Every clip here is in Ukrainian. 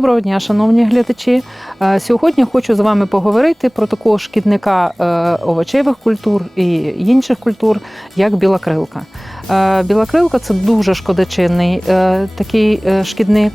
Доброго дня, шановні глядачі. Е, Сьогодні хочу з вами поговорити про такого шкідника е, овочевих культур і інших культур, як білокрилка. Е, Білокрилка це дуже шкодочинний такий шкідник.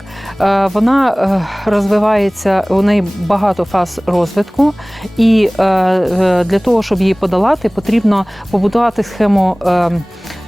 Вона розвивається, у неї багато фаз розвитку, і для того, щоб її подолати, потрібно побудувати схему е,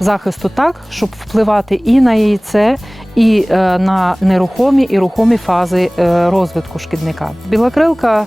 захисту так, щоб впливати і на яйце, і е, на нерухомі і рухомі фази е, розвитку шкідника. Білокрилка.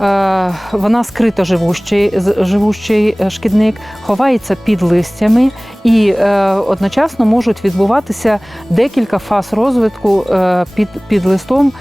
Е, Вона скрито живущий, живущий е, шкідник, ховається під листями, і е, одночасно можуть відбуватися декілька фаз розвитку під, під листом,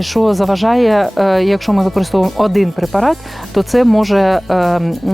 що заважає, якщо ми використовуємо один препарат, то це може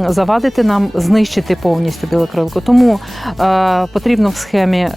завадити нам знищити повністю білокрилку. Тому потрібно в схемі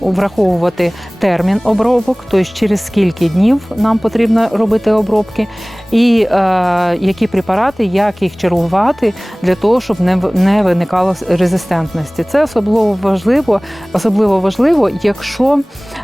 враховувати термін обробок, тобто через скільки днів нам потрібно робити обробки, і е, які препарати, як їх чергувати для того, щоб не, не виникало резистентності. Це особливо важливо, особливо важливо, якщо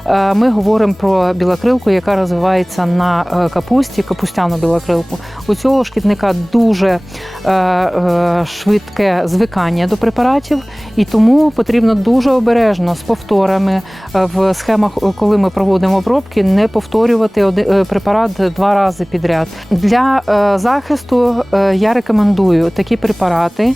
е, ми говоримо про білокрилку, яка розвивається на е, капусті, капустяну білокрилку. У цього шкідника дуже е, е, швидке звикання до препаратів, і тому потрібно дуже обережно з повторами е, в схемах, коли ми проводимо обробки, не повторювати один е, препарат два рази підряд. Для е, захисту е, я рекомендую такі препарати,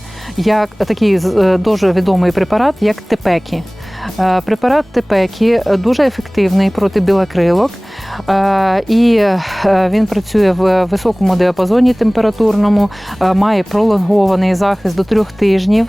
як такий е, дуже відомий препарат, як тепекі. Препарат Тепекі дуже ефективний проти білокрилок, і він працює в високому діапазоні температурному, має пролонгований захист до трьох тижнів.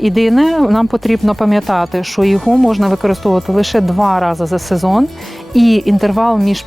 Єдине, нам потрібно пам'ятати, що його можна використовувати лише два рази за сезон, і інтервал між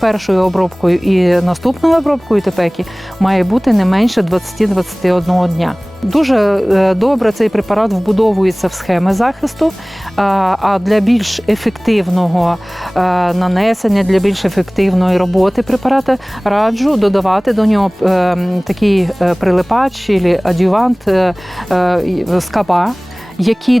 першою обробкою і наступною обробкою тепекі має бути не менше 20-21 дня. Дуже е, добре цей препарат вбудовується в схеми захисту, а а для більш ефективного е, нанесення, для більш ефективної роботи препарата раджу додавати до нього е, такий е, прилипач чи адювант е, е, каба. Який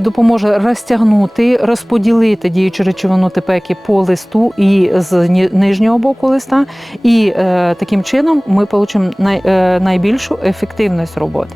допоможе розтягнути, розподілити діючу речовину тепеки по листу і з нижнього боку листа, і е, таким чином ми отримаємо най, е, найбільшу ефективність роботи.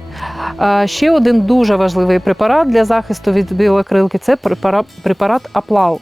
Е, ще один дуже важливий препарат для захисту від білокрилки це препарат, препарат Аплаут.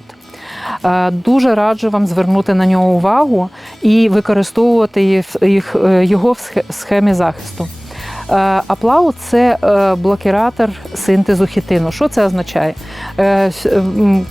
Дуже раджу вам звернути на нього увагу і використовувати їх- е, його в схемі захисту. Е, Аплаут це е, блокіратор синтезу хітину. Що це означає? Е,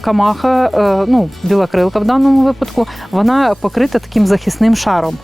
Камаха, ну, білокрилка в даному випадку, вона покрита таким захисним шаром.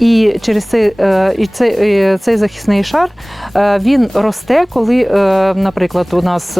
І через цей, е, і цей, е, цей захисний шар е, він росте, коли, наприклад, у нас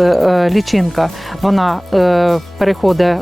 лічинка вона переходить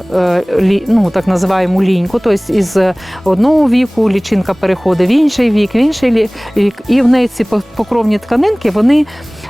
ну, так називаємо ліньку, тобто із одного віку лічинка переходить в інший вік, в інший вік, і в неї ці по- покровні тканинки вони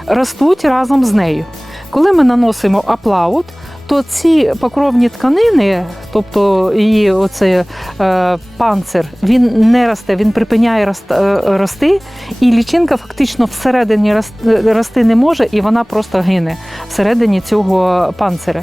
ростуть разом з нею. Коли ми наносимо аплаут, то ці покровні тканини, тобто її оцей е, панцир, він не росте, він припиняє рост, е, рости, і лічинка фактично всередині рос- рости не може, і вона просто гине всередині цього панциря.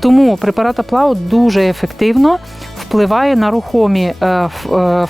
Тому препарат Аплаут дуже ефективно впливає на рухомі е, е,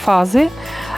фази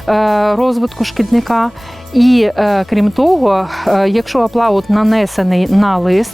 е, розвитку шкідника. І е, крім того, е, якщо аплаут нанесений на лист,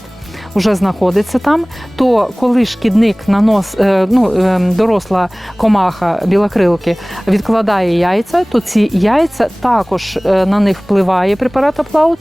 вже знаходиться там, то коли шкідник нанос, е, ну, е, доросла комаха білокрилки відкладає яйця, то ці яйця також е, на них впливає препарат аплаут.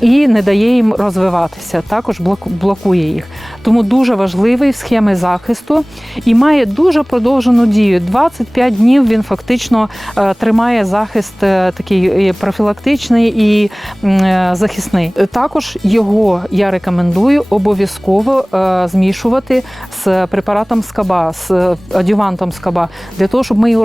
І не дає їм розвиватися, також блокує їх. Тому дуже важливий в схеми захисту і має дуже продовжену дію. 25 днів він фактично е, тримає захист е, такий профілактичний і е, захисний. Е, Також його я рекомендую обов'язково е, змішувати з препаратом скаба, з е, адювантом скаба, для того, щоб ми його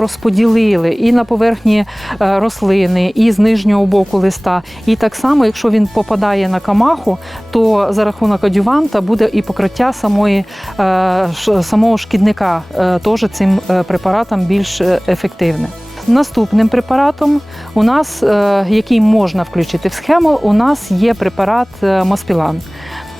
розподілили і на поверхні е, рослини, і з нижнього боку листа. І так само, якщо він попадає на камаху, то за рахунок адюванта буде і покриття самої, е, самого шкідника е, теж цим е, препаратом більш ефективне. Наступним препаратом у нас, який можна включити в схему, у нас є препарат Моспілан.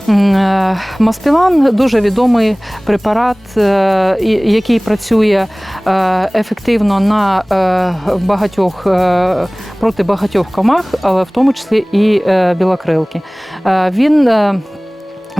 Е, Маспілан дуже відомий препарат, е, який працює е, ефективно на багатьох проти багатьох комах, але в тому числі і білокрилки. Він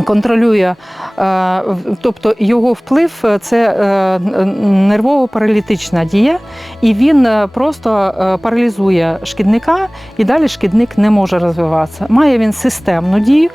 контролює, е, тобто його вплив е, це е, нервово-паралітична дія, і він просто паралізує шкідника, і далі шкідник не може розвиватися. Має він системну дію,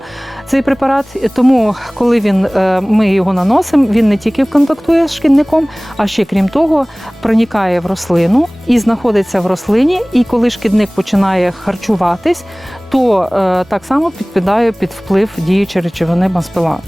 цей препарат, тому, коли він, ми його наносимо, він не тільки контактує з шкідником, а ще крім того, проникає в рослину і знаходиться в рослині. І коли шкідник починає харчуватись, то так само підпадає під вплив діючої речовини маспилан.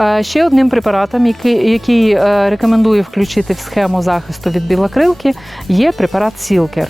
Е, Ще одним препаратом, який, який е, рекомендую включити в схему захисту від білокрилки, є препарат Сілкер.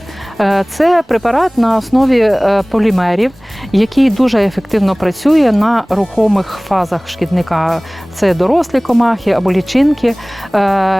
Це препарат на основі е, полімерів, який дуже ефективно працює на рухомих фазах шкідника. Це дорослі комахи або лічинки.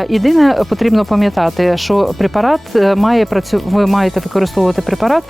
Єдине потрібно пам'ятати, що препарат має працю... ви маєте використовувати препарат.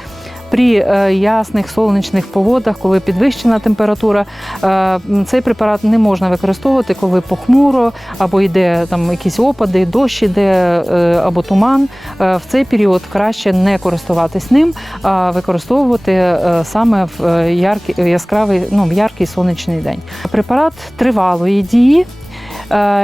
При е, ясних сонячних погодах, коли підвищена температура, е, цей препарат не можна використовувати, коли похмуро або йде там якісь опади, дощ іде е, або туман. В цей період краще не користуватись ним, а використовувати саме в яркий, яскравий, ну, в яркий сонячний день. Препарат тривалої дії.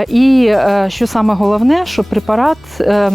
І що саме головне, що препарат е,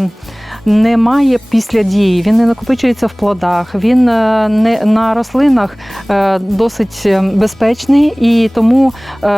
не має після дії, він не накопичується в плодах, він е, не на рослинах е, досить е, безпечний і тому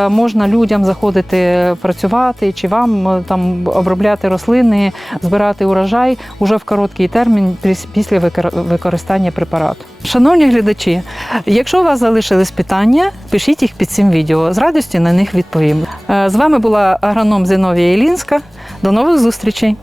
можна людям заходити працювати чи вам там обробляти рослини, збирати урожай уже в короткий термін піс- після викор- використання препарату. Шановні глядачі, якщо у вас залишились питання, пишіть їх під цим відео. З радістю на них відповім. З вами була агроном Зиновія Ілінська. До нових зустрічей!